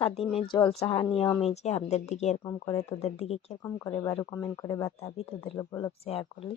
সাদিমের জল চাহা নিয়ম যে আপনাদের দিকে এরকম করে, তোদের দিকে কীরকম করে, বারো কমেন্ট করে বাতাবি তোদের লোক শেয়ার করলি।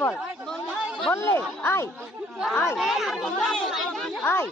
বল। বললে আয় আয় আয়।